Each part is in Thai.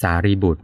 สารีบุตร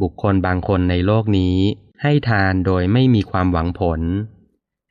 บุคคลบางคนในโลกนี้ ให้ทานโดยไม่มีความหวังผล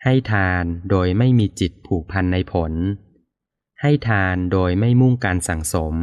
ให้ทานโดยไม่มีจิตผูกพันในผล ให้ทานโดยไม่มุ่งการสั่งสม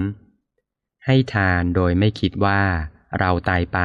ให้ทานโดยไม่คิดว่า เราตายไป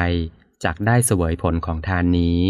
จักได้เสวยผลของทานนี้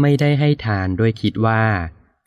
ไม่ได้ให้ทานด้วยคิดว่า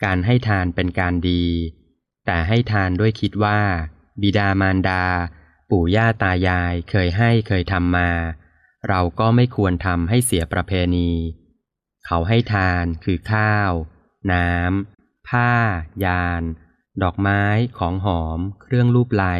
การให้ทานเป็นการดี แต่ให้ทานด้วยคิดว่า บิดามารดา ปู่ย่าตายายเคยให้เคยทำมา เราก็ไม่ควรทำให้เสียประเพณี เขาให้ทานคือข้าว น้ำผ้า ยาน ดอกไม้ของหอม เครื่องลูบไล้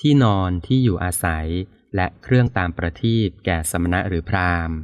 ที่นอนที่อยู่อาศัยและเครื่องตามประทีปแก่สมณะหรือพราหมณ์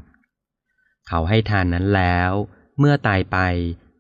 เขาให้ทานนั้นแล้ว เมื่อตายไป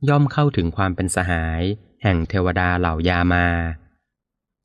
ย่อมเข้าถึงความเป็นสหาย แห่งเทวดาเหล่ายามา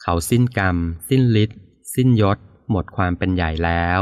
เขาสิ้นกรรม สิ้นฤทธิ์ สิ้นยศ หมดความเป็นใหญ่แล้ว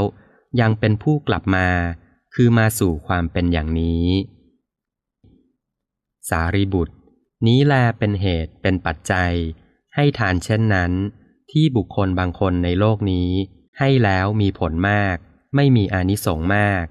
ยังเป็นผู้กลับมา คือมาสู่ความเป็นอย่างนี้ สารีบุตร นี้แลเป็นเหตุเป็นปัจจัย ให้ทานเช่นนั้น ที่บุคคลบางคนในโลกนี้ ให้แล้วมีผลมาก ไม่มีอานิสงส์มาก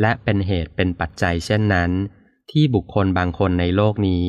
และเป็นเหตุเป็นปัจจัยเช่นนั้น ที่บุคคลบางคนในโลกนี้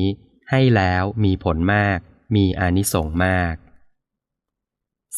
ให้แล้วมีผลมาก มีอานิสงส์มาก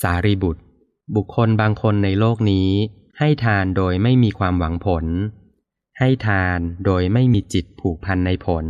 สารีบุตร บุคคลบางคนในโลกนี้ ให้ทานโดยไม่มีความหวังผล ให้ทานโดยไม่มีจิตผูกพันในผล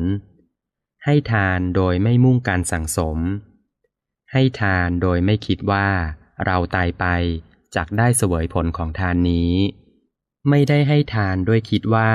ให้ทานโดยไม่มุ่งการสั่งสม ให้ทานโดยไม่คิดว่า เราตายไปจักได้เสวยผลของทานนี้ ไม่ได้ให้ทานด้วยคิดว่า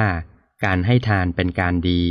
การให้ทานเป็นการดี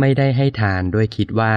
ไม่ได้ให้ทานด้วยคิดว่า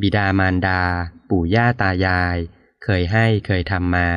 บิดามารดา ปู่ย่าตายาย เคยให้เคยทำมา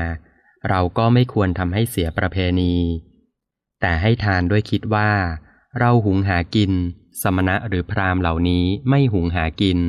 เราก็ไม่ควรทำให้เสียประเพณี แต่ให้ทานด้วยคิดว่า เราหุงหากิน สมณะหรือพราหมณ์เหล่านี้ไม่หุงหากิน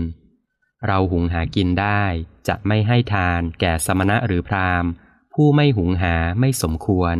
เราหุงหากินได้ จะไม่ให้ทานแก่สมณะหรือพราหมณ์ ผู้ไม่หุงหาไม่สมควร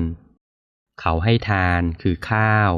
เขาให้ทานคือข้าว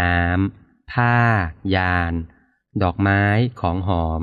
น้ำผ้า ยาน ดอกไม้ของหอม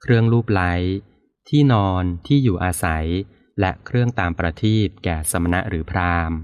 เครื่องลูบไล้ที่นอนที่อยู่อาศัย และเครื่องตามประทีปแก่สมณะหรือพราหมณ์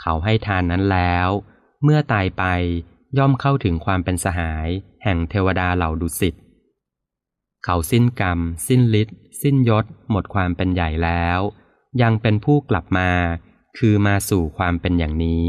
เขาให้ทานนั้นแล้ว เมื่อตายไปย่อมเข้าถึงความเป็นสหาย แห่งเทวดาเหล่าดุสิต เขาสิ้นกรรม สิ้นฤทธิ์สิ้นยศ หมดความเป็นใหญ่แล้ว ยังเป็นผู้กลับมา คือมาสู่ความเป็นอย่างนี้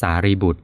สารีบุตร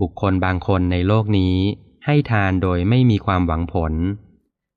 บุคคลบางคนในโลกนี้ ให้ทานโดยไม่มีความหวังผล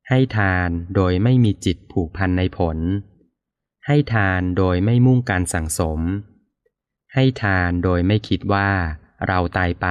ให้ทานโดยไม่มีจิตผูกพันในผล ให้ทานโดยไม่มุ่งการสั่งสม ให้ทานโดยไม่คิดว่า เราตายไป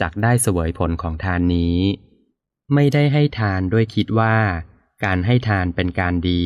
จักได้เสวยผลของทานนี้ ไม่ได้ให้ทานด้วยคิดว่า การให้ทานเป็นการดี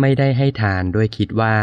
ไม่ได้ให้ทานด้วยคิดว่า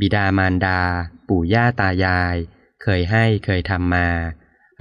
บิดามารดา ปู่ย่าตายาย เคยให้เคยทำมา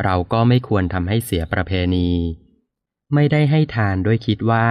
เราก็ไม่ควรทำให้เสียประเพณี ไม่ได้ให้ทานด้วยคิดว่า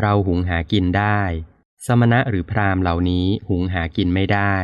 เราหุงหากินได้ สมณะหรือพราหมณ์เหล่านี้หุงหากินไม่ได้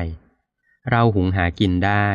เราหุงหากินได้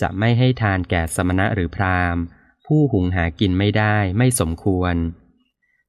จะไม่ให้ทานแก่สมณะหรือพราหมณ์ ผู้หุงหากินไม่ได้ไม่สมควร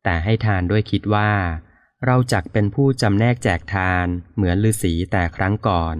แต่ให้ทานด้วยคิดว่า เราจักเป็นผู้จำแนกแจกทานเหมือนฤาษีแต่ครั้งก่อน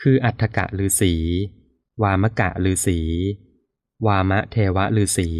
คืออัฏฐกะฤาษีวามกะฤาษีวามะเทวะฤาษี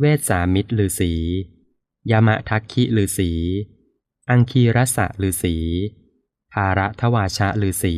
เวสามิตรฤาษียามะทักขิฤาษีอังคีรสะฤาษีภาระทวาชะฤาษี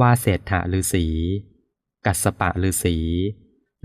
วาเศรษฐฤาษีกัสปะฤาษี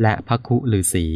และพระคุฤาษี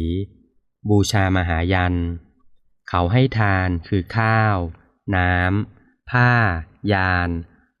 บูชามหายัน เขาให้ทานคือข้าว น้ำ ผ้า ยาน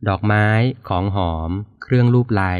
ดอกไม้ ของหอม เครื่องลูบไล้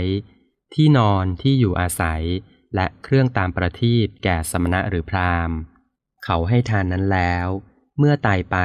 ที่นอนที่อยู่อาศัย และเครื่องตามประทีปแก่สมณะหรือพราหมณ์ เขาให้ทานนั้นแล้ว เมื่อตายไป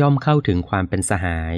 ย่อมเข้าถึงความเป็นสหาย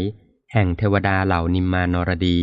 แห่งเทวดาเหล่านิมมานรดี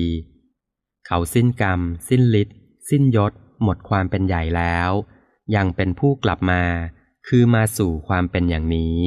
เขาสิ้นกรรม สิ้นฤทธิ์สิ้นยศ หมดความเป็นใหญ่แล้ว ยังเป็นผู้กลับมา คือมาสู่ความเป็นอย่างนี้